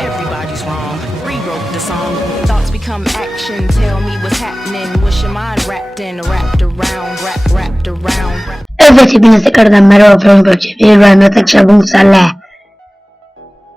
Everybody's wrong. Rewrote the song. Thoughts become action. Tell me what's happening. Wish your mind wrapped in, wrapped around, wrap, wrapped around. Evet hepinize tekrardan merhaba Frank Gökçe. Ben Mehmet sizlerle.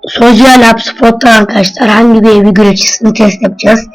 Social Lab Spot'ta arkadaşlar hangi bir evi güreşçisini test yapacağız.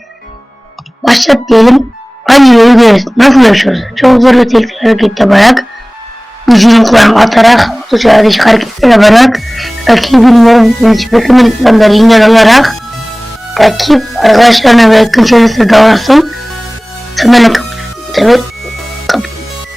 Başlat diyelim. Hangi evi güreş nasıl yaşıyoruz? Çok zor ve tehlikeli hareket yaparak gücünü kullanan atarak otoçağı değişik hareketler yaparak rakibin yorumlarını beklemediklerinde ringen alarak rakip arkadaşlarına ve yakın çevresine davransın. Temel kapı, kapı,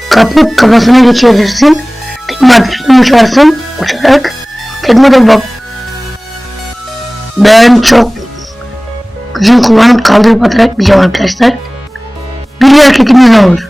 kapı kafasına geçirirsin. Tekme atışını uçarsın. Uçarak tekme de bak. Ben çok gücünü kullanıp kaldırıp atarak diyeceğim arkadaşlar. Bir hareketimiz olur?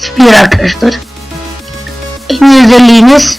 Spear arkadaşlar. En iyi özelliğiniz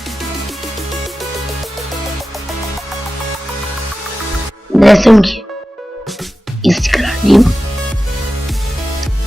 desem ki istikrar diyeyim.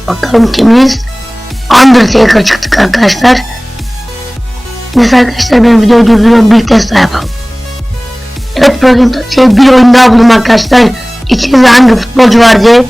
Bakalım kimiz? Undertaker çıktık arkadaşlar. Neyse arkadaşlar ben videoyu durduruyorum bir test daha yapalım. Evet program şey, bir oyun daha buldum arkadaşlar. İçinizde hangi futbolcu var diye.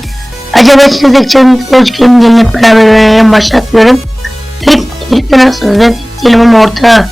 Acaba içinizdeki futbolcu kimin gelin hep beraber öğrenelim başlatıyorum. De nasılsınız? Ben değilim ama orta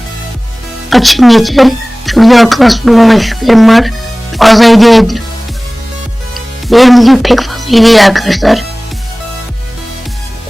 açım yeter. Çok güzel klas bulma eksiklerim var. Fazla iyi değildir. Benim gibi pek fazla değil arkadaşlar.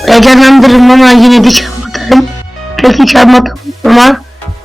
Heyecanlandırırım ama yine de çarpma atarım. Peki çarpma atarım ama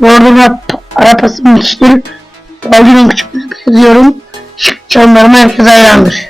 Lord'una ara pasım müthiştir. Baldwin'in küçüklüğüne benziyorum. Şık çalmalarıma herkes hayrandır.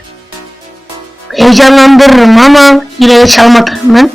Heyecanlandırırım ama yine de çalma atarım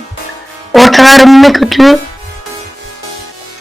ben. Ortalarım ne kötü.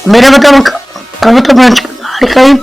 Merhaba tamam kafa topundan çıktım harikayım.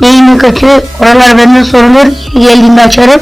Neyim ne kötü oralar benden sorulur. Yeri geldiğinde açarım.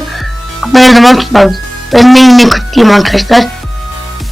Ama her zaman tutmaz. Ben neyim ne kötü diyeyim arkadaşlar.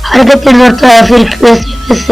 Hareketleri orta Afrika ve SBS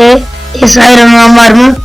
Esa hayran olan var mı?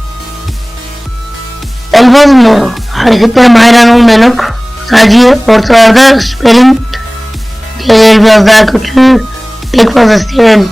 Olmaz mı? Hareketlerime hayran olmayan yok. Sadece ortalarda süperin diğerleri biraz daha kötü. Pek fazla seven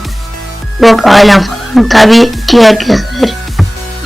yok ailem falan. Tabii ki herkesler.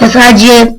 Ve sadece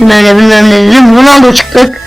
ne bilmem ne dedim. Ronaldo çıktık.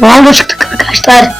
Ronaldo çıktık arkadaşlar.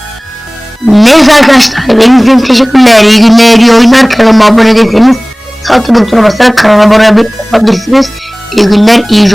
Neyse arkadaşlar benim için teşekkürler. İyi günler, iyi oyunlar. Kanalıma abone değilseniz sağ tıklı butona basarak kanala abone olabilirsiniz. İyi günler, iyi